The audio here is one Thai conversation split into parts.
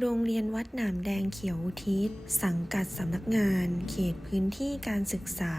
โรงเรียนวัดหนามแดงเขียวทิศ สังกัดสำนักงาน เขตพื้นที่การศึกษา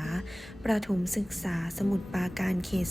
ประถมศึกษาสมุทรปราการเขต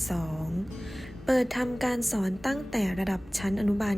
2 เปิดทำการสอนตั้งแต่ระดับชั้นอนุบาล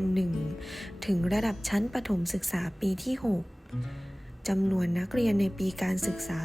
1 ถึงระดับชั้นประถมศึกษาปีที่ 6 จำนวนนักเรียนในปีการศึกษา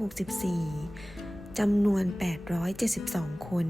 2564 จำนวน 872 คน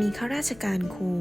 มีข้าราชการครู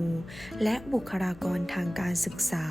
และบุคลากรทางการศึกษา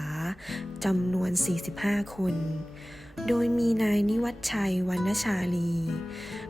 จำนวน 45 คน โดยมีนายนิวัฒชัยวรรณชาลี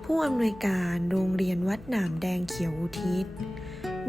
ผู้อำนวยการโรงเรียนวัดหนามแดงเขียวอุทิศ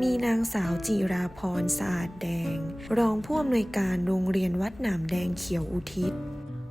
มีนางสาวจิราพรสะอาดแดง รองผู้อำนวยการโรงเรียนวัดหนามแดงเขียวอุทิศ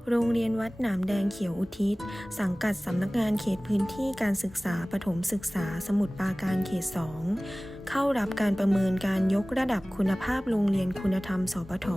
โรงเรียนวัดหนามแดงเขียวอุทิศ สังกัดสำนักงานเขตพื้นที่การศึกษาประถมศึกษาสมุทรปราการเขต 2 เข้ารับการประเมินการยกระดับคุณภาพโรงเรียนคุณธรรม สปท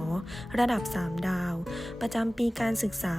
ระดับ 3 ดาว ประจำปีการศึกษา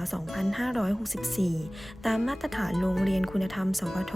2564 ตามมาตรฐานโรงเรียนคุณธรรม สปท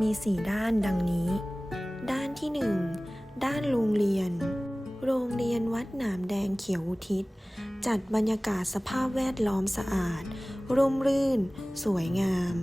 มี 4 ด้านดังนี้ ด้านที่ 1 ด้านโรงเรียน โรงเรียนวัดหนามแดงเขียวอุทิศ จัดบรรยากาศสภาพแวดล้อมสะอาด ร่มรื่น สวยงาม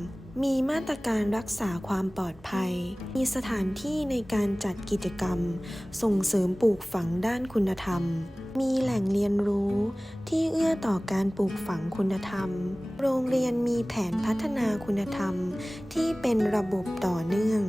มีมาตรการรักษาความปลอดภัย มีสถานที่ในการจัดกิจกรรม ส่งเสริมปลูกฝังด้านคุณธรรม มีแหล่งเรียนรู้ที่เอื้อต่อการปลูกฝังคุณธรรม โรงเรียนมีแผนพัฒนาคุณธรรม ที่เป็นระบบต่อเนื่อง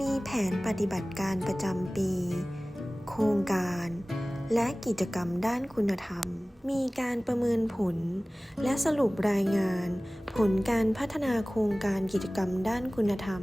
มีแผนปฏิบัติการประจำปี โครงการ และกิจกรรมด้านคุณธรรม มีการประเมินผล และสรุปรายงาน ผลการพัฒนาโครงการกิจกรรมด้านคุณธรรม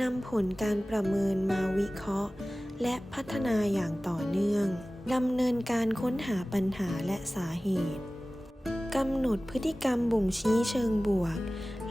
นำผลการประเมินมาวิเคราะห์ และพัฒนาอย่างต่อเนื่องดำเนินการค้นหาปัญหาและสาเหตุกำหนดพฤติกรรมบ่งชี้เชิงบวก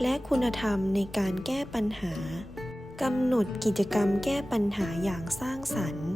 และคุณธรรมในการแก้ปัญหากำหนดกิจกรรมแก้ปัญหาอย่างสร้างสรรค์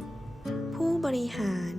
บริหาร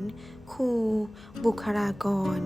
ครู บุคลากร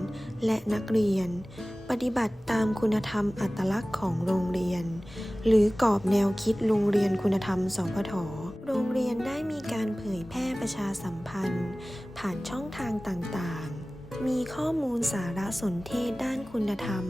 และนักเรียน ปฏิบัติตามคุณธรรมอัตลักษณ์ของโรงเรียน หรือกรอบแนวคิดโรงเรียนคุณธรรม สพทโรงเรียนได้มีการเผยแพร่ประชาสัมพันธ์ ผ่านช่องทางต่างๆ มีข้อมูลสารสนเทศด้านคุณธรรม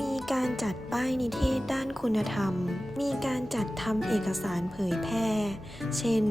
มีการจัดป้ายนิเทศด้านคุณธรรม มีการจัดทำเอกสารเผยแพร่ เช่น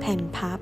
แผ่นพับ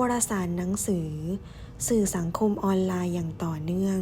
วารสารหนังสือ สื่อสังคมออนไลน์อย่างต่อเนื่อง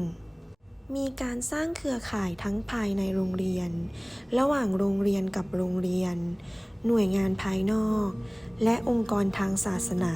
มีการสร้างเครือข่ายทั้งภายในโรงเรียน ระหว่างโรงเรียนกับโรงเรียน หน่วยงานภายนอก และองค์กรทางศาสนา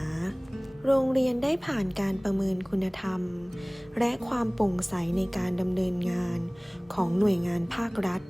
โรงเรียนได้ผ่านการประเมินคุณธรรม และความโปร่งใสในการดำเนินงานของหน่วยงานภาครัฐ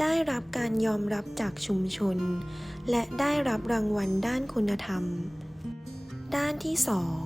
ได้รับการยอมรับจากชุมชน และได้รับรางวัลด้านคุณธรรม ด้านที่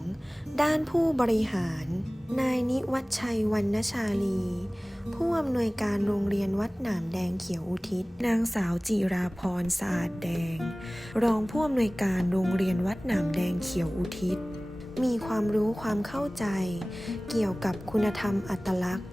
2ด้านผู้บริหาร นายนิวัฒชัยวรรณชาลี ผู้อำนวยการโรงเรียนวัดหนามแดงเขียวอุทิศ นางสาวจิราพรสะอาดแดง รองผู้อำนวยการโรงเรียนวัดหนามแดงเขียวอุทิศ มีความรู้ความเข้าใจ เกี่ยวกับคุณธรรมอัตลักษณ์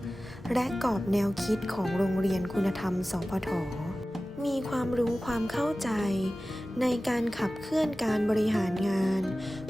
และกรอบแนวคิดของโรงเรียนคุณธรรมสพท มีความรู้ความเข้าใจ ในการขับเคลื่อนการบริหารงาน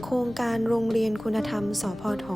โครงการโรงเรียนคุณธรรม สพท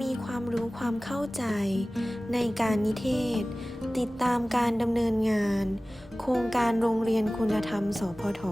มีความรู้ความเข้าใจ ในการนิเทศ ติดตามการดำเนินงาน โครงการโรงเรียนคุณธรรม สพท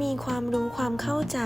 มีความรู้ความเข้าใจ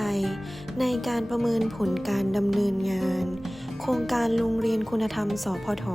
ในการประเมินผลการดำเนินงาน โครงการโรงเรียนคุณธรรม สพท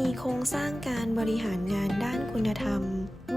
มีโครงสร้างการบริหารงานด้านคุณธรรม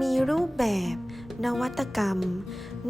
มีรูปแบบ นวัตกรรม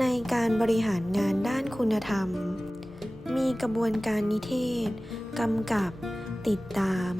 ในการบริหารงานด้านคุณธรรม มีกระบวนการนิเทศ กำกับ ติดตาม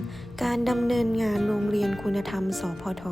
การดำเนินงานโรงเรียนคุณธรรม สพท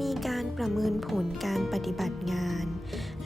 มีการประเมินผลการปฏิบัติงาน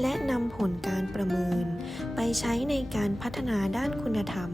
และนำผลการประเมิน ไปใช้ในการพัฒนาด้านคุณธรรม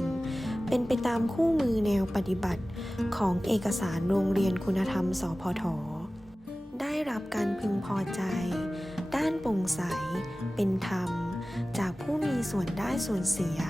เป็นไปตามคู่มือแนวปฏิบัติของเอกสารโรงเรียนคุณธรรม สพท ได้รับการพึงพอใจ ด้านโปร่งใส เป็นธรรม จากผู้มีส่วนได้ส่วนเสีย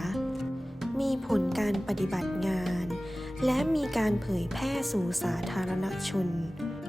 มีผลการปฏิบัติงาน และมีการเผยแพร่สู่สาธารณชน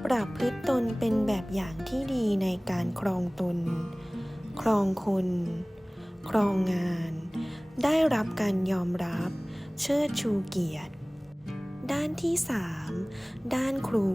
ประพฤติตนเป็นแบบอย่างที่ดีในการครองตน ครองคน ครองงาน ได้รับการยอมรับ เชิดชูเกียรติ ด้านที่ 3 ด้านครู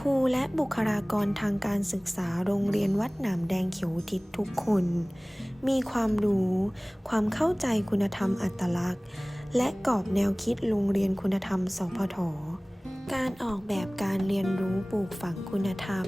ครูและบุคลากรทางการศึกษาโรงเรียนวัดหนามแดงเขียวทิศทุกคน มีความรู้ ความเข้าใจคุณธรรมอัตลักษณ์ และกรอบแนวคิดโรงเรียนคุณธรรมสพทการออกแบบการเรียนรู้ปลูกฝังคุณธรรม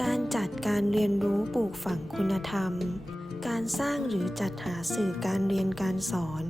การจัดการเรียนรู้ปลูกฝังคุณธรรม การสร้างหรือจัดหาสื่อการเรียนการสอน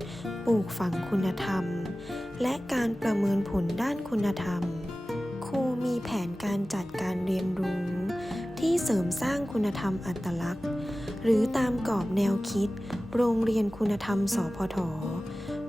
ปลูกฝังคุณธรรม และการประเมินผลด้านคุณธรรม ครูมีแผนการจัดการเรียนรู้ ที่เสริมสร้างคุณธรรมอัตลักษณ์ หรือตามกรอบแนวคิด โรงเรียนคุณธรรม สพท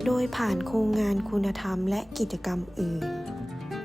โดยผ่านโครงงานคุณธรรมและกิจกรรมอื่น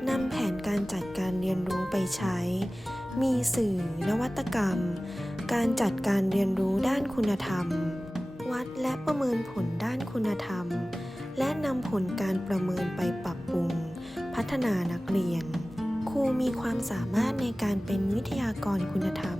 นำแผนการจัดการเรียนรู้ไปใช้ มีสื่อนวัตกรรม การจัดการเรียนรู้ด้านคุณธรรม วัดและประเมินผลด้านคุณธรรม และนำผลการประเมินไปปรับปรุง พัฒนานักเรียน ครูมีความสามารถในการเป็นวิทยากรคุณธรรม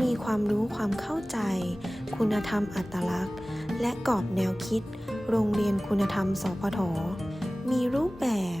มีความรู้ความเข้าใจ คุณธรรมอัตลักษณ์ และกรอบแนวคิด โรงเรียนคุณธรรม สพท มีรูปแบบ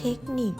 เทคนิค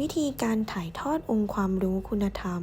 วิธีการถ่ายทอดองค์ความรู้คุณธรรม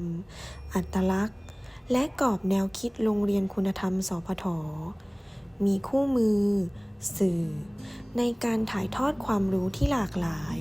อัตลักษณ์ และกรอบแนวคิดโรงเรียนคุณธรรม สพท มีคู่มือ สื่อ ในการถ่ายทอดความรู้ที่หลากหลาย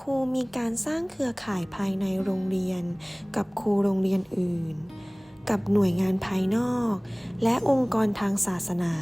ครูมีการสร้างเครือข่ายภายในโรงเรียน กับครูโรงเรียนอื่น กับหน่วยงานภายนอก และองค์กรทางศาสนา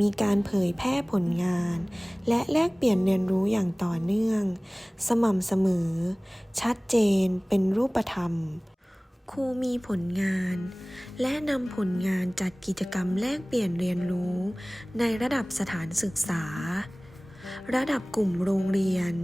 มีการเผยแพร่ผลงาน และแลกเปลี่ยนเรียนรู้อย่างต่อเนื่อง สม่ำเสมอ ชัดเจนเป็นรูปธรรม ครูมีผลงาน และนำผลงานจัดกิจกรรมแลกเปลี่ยนเรียนรู้ ในระดับสถานศึกษา ระดับกลุ่มโรงเรียน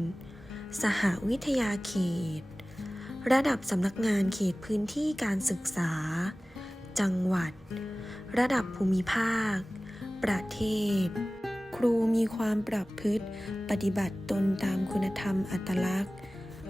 สหวิทยาเขต ระดับสำนักงานเขตพื้นที่การศึกษา จังหวัด ระดับภูมิภาค ประเทศ ครูมีความประพฤติ ปฏิบัติตนตามคุณธรรมอัตลักษณ์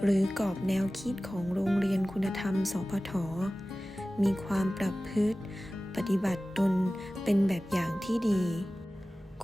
หรือกรอบแนวคิดของโรงเรียนคุณธรรม สพท มีความประพฤติ ปฏิบัติตนเป็นแบบอย่างที่ดี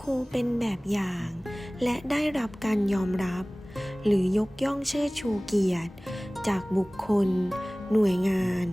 ครูเป็นแบบอย่าง และได้รับการยอมรับ หรือยกย่องเชิดชูเกียรติ จากบุคคล หน่วยงาน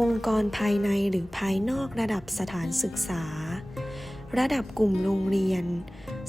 องค์กรภายในหรือภายนอกระดับสถานศึกษา ระดับกลุ่มโรงเรียน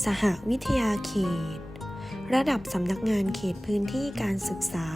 สหวิทยาเขต ระดับสำนักงานเขตพื้นที่การศึกษา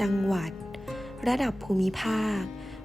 จังหวัด ระดับภูมิภาค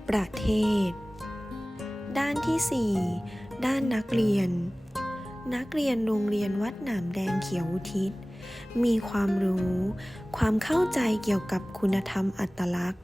ประเทศ ด้านที่ 4 ด้านนักเรียน นักเรียนโรงเรียนวัดหนามแดงเขียวอุทิศ มีความรู้ ความเข้าใจเกี่ยวกับคุณธรรมอัตลักษณ์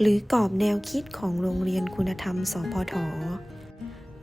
หรือกรอบแนวคิดของโรงเรียนคุณธรรม สพท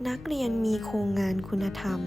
นักเรียนมีโครงงานคุณธรรม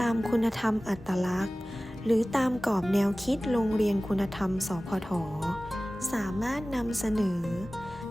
ตามคุณธรรมอัตลักษณ์ หรือตามกรอบแนวคิดโรงเรียนคุณธรรม สพท สามารถนำเสนอ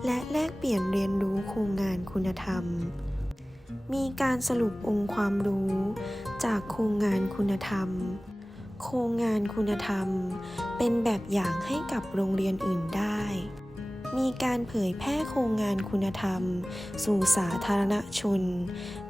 และแลกเปลี่ยนเรียนรู้โครงงานคุณธรรม มีการสรุปองค์ความรู้ จากโครงงานคุณธรรม โครงงานคุณธรรม เป็นแบบอย่างให้กับโรงเรียนอื่นได้ มีการเผยแพร่โครงงานคุณธรรม สู่สาธารณชน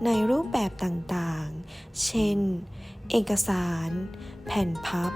ในรูปแบบต่างๆ เช่น เอกสาร แผ่นพับ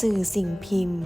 สื่อสิ่งพิมพ์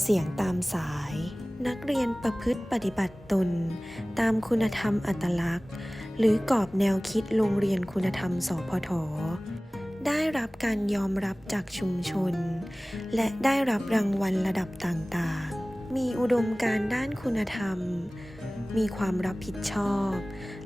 เสียงตามสาย นักเรียนประพฤติปฏิบัติตน ตามคุณธรรมอัตลักษณ์ หรือกรอบแนวคิดโรงเรียนคุณธรรม สพทได้รับการยอมรับจากชุมชน และได้รับรางวัลระดับต่างๆ มีอุดมการด้านคุณธรรม มีความรับผิดชอบ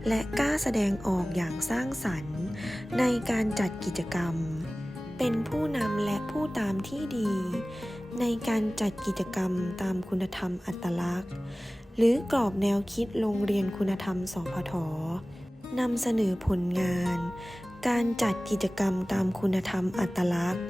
และกล้าแสดงออกอย่างสร้างสรรค์ ในการจัดกิจกรรม เป็นผู้นำและผู้ตามที่ดี ในการจัดกิจกรรมตามคุณธรรมอัตลักษณ์ หรือกรอบแนวคิดโรงเรียนคุณธรรมสพทนำเสนอผลงาน การจัดกิจกรรมตามคุณธรรมอัตลักษณ์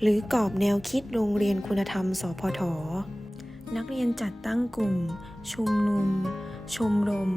หรือกรอบแนวคิดโรงเรียนคุณธรรมสพท นักเรียนจัดตั้งกลุ่ม ชุมนุม ชมรม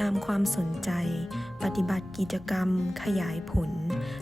ตามความสนใจ ปฏิบัติกิจกรรม ขยายผล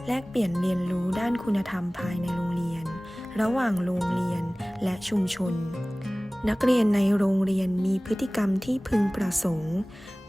แลกเปลี่ยนเรียนรู้ด้านคุณธรรมภายในโรงเรียน ระหว่างโรงเรียนและชุมชน นักเรียนในโรงเรียนมีพฤติกรรมที่พึงประสงค์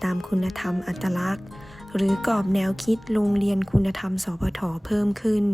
ตามคุณธรรมอัตลักษณ์ หรือกรอบแนวคิดโรงเรียนคุณธรรมสพทเพิ่มขึ้น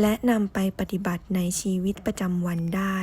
และนำไปปฏิบัติในชีวิตประจำวันได้